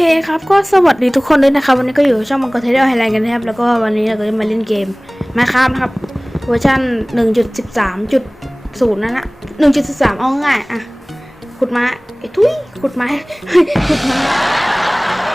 เคครับก็สวัสดีทุกคนด้วยนะครับวันนี้ก็อยู่ช่องมังกรเทเดอร์ไฮไลท์กันนะครับแล้วก็วันนี้เราก็จะมาเล่นเกมมาค้ามครับเวอร์ชัน1.13.0 นั่นนะ1.13เอาง่ายอะขุดมาไอ้ทุยขุดมาขุดมา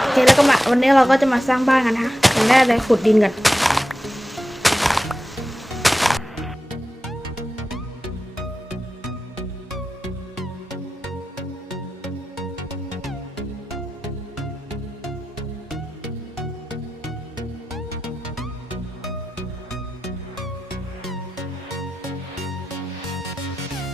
โอเคแล้วก็มาวันนี้เราก็จะมาสร้างบ้านกันนะอย่างแรกเลยขุดดินก่อน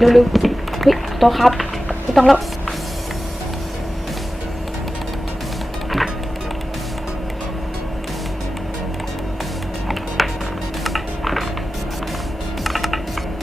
เร็วๆเฮ้ยโตะครับไม่ต้องแล้ว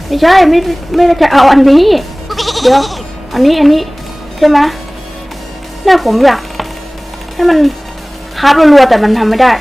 ไม่ใช่ไม่ได้ไม่ได้จะเอาอันนี้ เดี๋ยว อันนี้อันนี้ใช่ไหมเนี่ยผมอยากให้มันคาบรัวๆแต่มันทำไม่ได้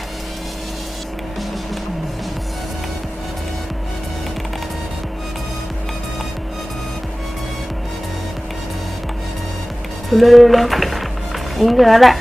เร็วๆเร็วๆอย่างนี้เหลือแหละ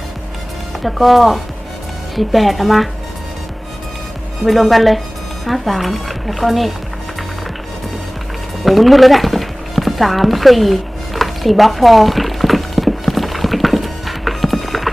แล้วก็สี่แปดเอามาไปรวมกันเลยห้าสามแล้วก็นี่โอ้มันมืดแล้วเนี่ยสามสี่สี่บล็อกพอ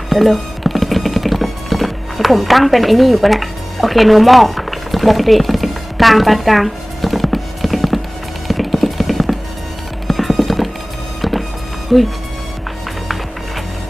เร็วๆแล้วผมตั้งเป็นไอ้นี่อยู่ปะเนี่ยโอเค normal ปกติกลางปานกลางเฮ้ย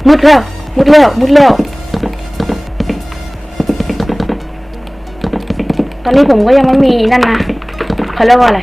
มุดแล้ว มุดแล้ว มุดแล้ว ตอนนี้ผมก็ยังไม่มีนั่นนะเขาเรียกว่าอะไร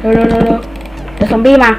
เร็วเร็วเร็วเดี๋ยวซอมบี้มา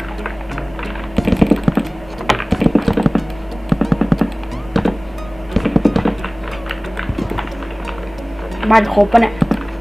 บ้านครบปะเนี่ย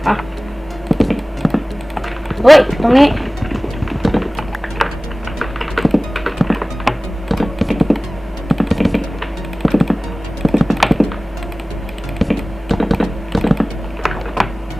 อะเฮ้ย ตรงนี้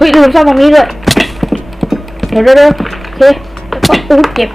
เฮ้ยลืมซ่อมตรงนี้ด้วยเดี๋ยวเดี๋ยวเดี๋ยวโอเคแล้วก็อู้เก็บ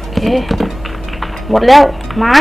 โอเคหมดแล้วไม้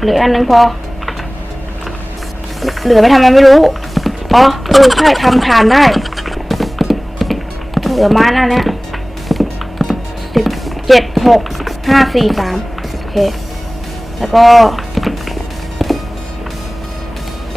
เหลืออันหนึงพอ เหลือไปทำอะไรไม่รู้อ๋อเออใช่ทำทานได้เหลือไม้นั่นเนี้ยสิบเจ็ดหก ห้าสี่สามโอเค แล้วก็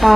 ทำ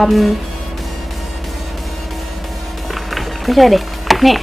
ไม่ใช่เด็กนี่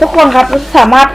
ทุกคนครับสามารถ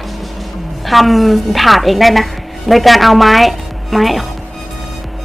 ทำถาดเองได้นะ โดยการเอาไม้ไม้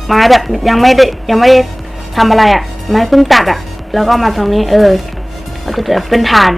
ไม้แบบยังไม่ได้ยังไม่ได้ทำอะไรอะ่ะ ไม้เพิ่งตัดอะ่ะ แล้วก็มาตรงนี้เออเราจะเป็นฐาน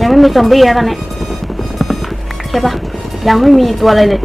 ยังไม่มีซอมบี้นะตอนนี้ใช่ปะ ยังไม่มีตัวอะไรเลย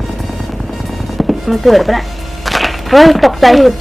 มันเกิดปะเนี่ยเฮ้ยตกใจหุด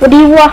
วัดีวัว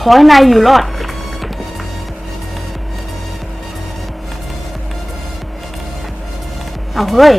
ขอให้นายอยู่รอด เอาเฮ้ย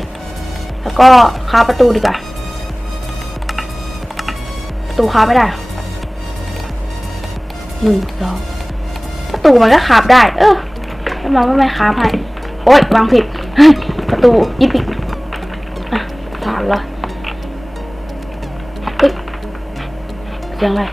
แล้วก็คาประตูดีกว่า ประตูคาไม่ได้หรอหนึ่งสองประตูมันก็คาบได้ เออแล้วมันไม่คาบให้ โอ๊ยวางผิดประตูอีปิกอะผ่านเฮ้ยเสียงอะไร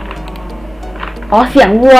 อ๋อเสียงวัว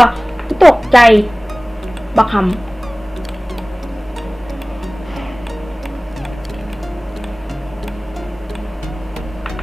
ตกใจบักคำ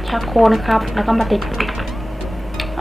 ชักโคนะครับ แล้วก็มาติด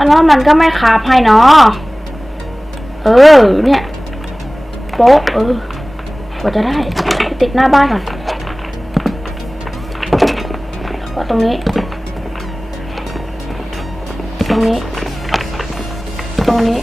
แล้วมันก็ไม่คาบให้เนาะเออ เนี่ย โป๊ะ เออ กว่าจะได้ไปติดหน้าบ้านก่อนแล้วก็ตรงนี้ ตรงนี้ ตรงนี้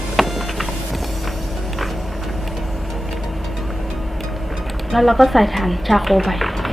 แล้วเราก็ใส่ฐานชาโคไปโอเค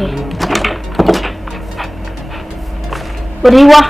วันนี้วะ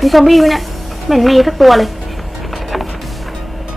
มีซอมบี้ไหมเนี่ยม่เห็นมีสักตัวเลย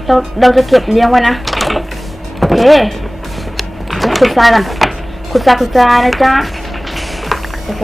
เราเราจะเก็บเลี้ยงไว้นะ โอเค ขุดทรายกันคุณจาคุณจายนะจ๊ะโอ้โห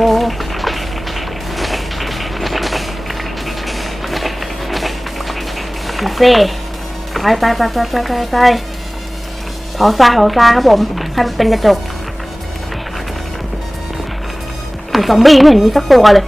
มาเซ่ไปไปไปไปไปไปไปเผาซาเผาซาครับผม ให้มันเป็นกระจกเหมือนซอมบี้ไม่เห็นมีสักตัวเลย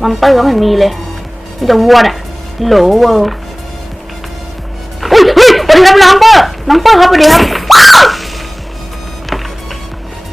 มอนเตอร์ก็ไม่เห็นมีเลยมีแต่วัวเนี่ยโหลเวอร์อุ้ยเฮ้ยสวัสดีครับน้องเปอร์น้องเปอร์ครับสวัสดีครับ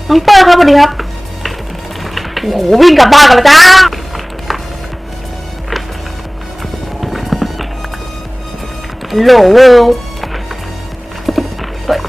น้องเปอร์ครับสวัสดีครับ โอ้โหวิ่งกลับบ้านกันแล้วจ้าโหลเวเฮ้ย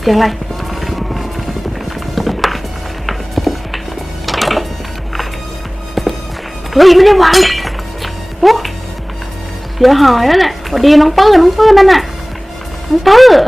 เสียงอะไร เฮ้ย ไม่ได้วางโอ้เสียหายแล้วเนี่ยสวัสดีน้องเปอร์น้องเปอร์นั่นน่ะน้องเปอร์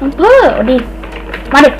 น้องเปอร์สวัสดี มาดิ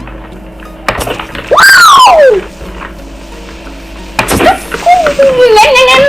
เงี้ยเงี้ยเงี้ย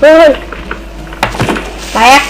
เฮ้ยแตก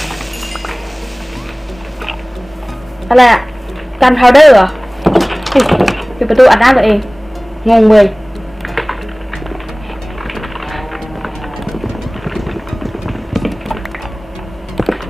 อะไรอะกันพาวเดอร์เหรออยปิดประตูอัดหน้าตัวเอง งงเลย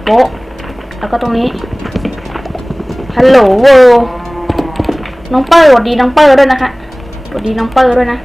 โป๊ะแล้วก็ตรงนี้ ฮัลโหลโวน้องเปอร์สวัสดีน้องเปอร์ด้วยนะคะสวัสดีน้องเปอร์ด้วยนะ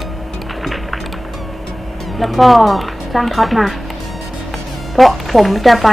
แล้วก็สร้างท็อตมา เพราะผมจะไป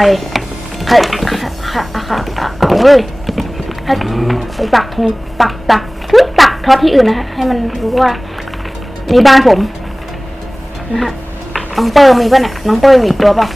ใครค่ะค่ะค่ะเอาเฮ้ยให้ไปปักธงปักตักทุยปักท็อตที่อื่นนะฮะให้มันรู้ว่านี่บ้านผม นะฮะน้องเปอร์มีป่ะเนี่ยน้องเปอร์มีอีกตัวเปล่า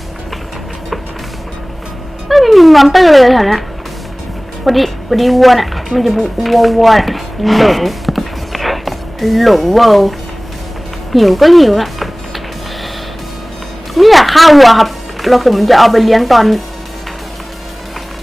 ไม่มีมอนเตอร์เลยแถวนี้พอดีพอดีวัวน่ะ มันจะบูวัววัวน่ะหลโหลเวลหิวก็หิวน่ะ ไม่อยากฆ่าวัวครับ แล้วผมจะเอาไปเลี้ยงตอน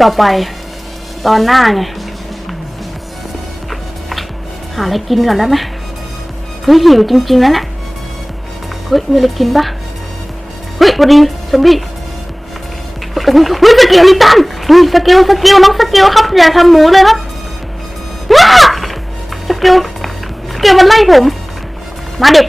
ต่อไป ตอนหน้าไง หาอะไรกินก่อนได้ไหมเฮ้ยหิวจริงๆนะเนี่ยเฮ้ยมีอะไรกินปะเฮ้ยพอดีซอมบี้อุ้ยอุ้ยสเกลลิตันอุ้ยสเกลสเกลน้องสเกลครับอย่าทำหมูเลยครับว้าสเกลสเกลมันไล่ผม มาเด็ก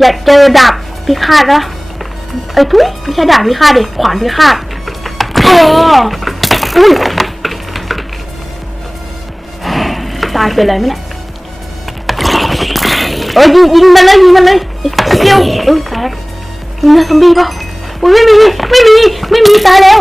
อย่าเจอดาบ พิฆาตนะไอ้ยทุยไม่ใช่ดาบพิฆาตดิขวานพิฆาตอ๋ออุ้ยตายเป็นไรไหมเนี่ยเอ้ยยิงยิงมันเลยยิงมันเลยไอ้สเกลเออแตกมีเนื้อซอมบี้เปล่าอุ้ยไม่มีไม่มีไม่มีตายแล้ว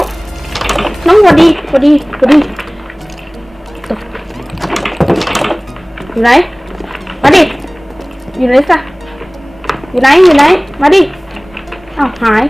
น้องหวัดดีหวัดดีหวัดดีตกอยู่ไหนมาดิอยู่ไหนซะ อยู่ไหนอยู่ไหน มาดิอ้าวหาย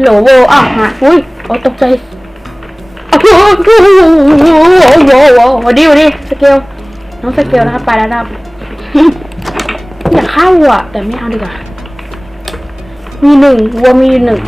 โหลโวอ้าวหายอุ้ยโอ้ตกใจโอ้โหโอ้โหโอ้โหวัดดีวัดดีสเกลน้องสเกลนะครับไปแล้วนะอยากเข้าอะ แต่ไม่เอาดีกว่า มีหนึ่งวัวมีหนึ่ง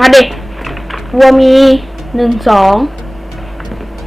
มาเด็กวัวมีหนึ่งสอง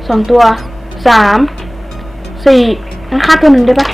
สองตัวสามสี่งั้นฆ่าตัวหนึ่งได้ปะ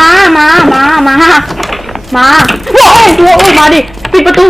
มามามามามาว้าวตัวโอ้ยมาดิ ปิดประตู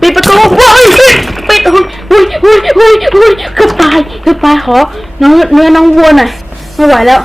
ปิดประตูว้ายปิดปิดอุ้ยอุ้ยอุ้ยอุ้ยอุ้ยเกือตายเกือตายขอเนื้อเนื้อน้องวัวหน่อยไม่ไหวแล้ว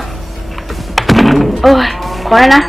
โอ้ยขอเลยนะ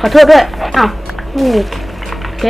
ขอโทษด้วยอ้าวโอเค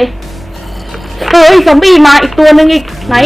เฮ้ยซอมบี้มาอีกตัวหนึ่งอีกไหน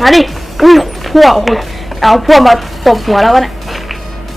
มาดิอุ้ยพวกโอ้โหเอาพวกมาตบหัวแล้ววะเนี่ย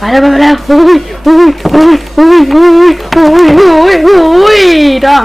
ไปแล้วไปแล้วอุ้ยอุ้ยอุ้ยอุ้ยอุ้ยอุ้ยอุ้ยอุ้ยด้า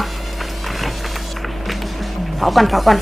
เผาก่อนเผาก่อน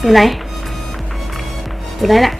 อยู่ไหนอยู่ไหนนี่ย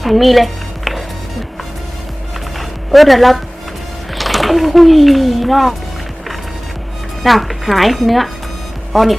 เห็นมีเลยเออเดี๋ยวเราอุ้ยนอกน่าวหายเนื้ออ๋อนี่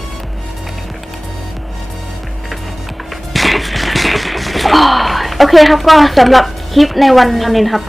โอเคครับก็สำหรับคลิปในวันนี้นะครับ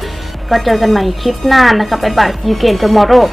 ก็เจอกันใหม่คลิปหน้านะครับบ๊ายบาย you can tomorrow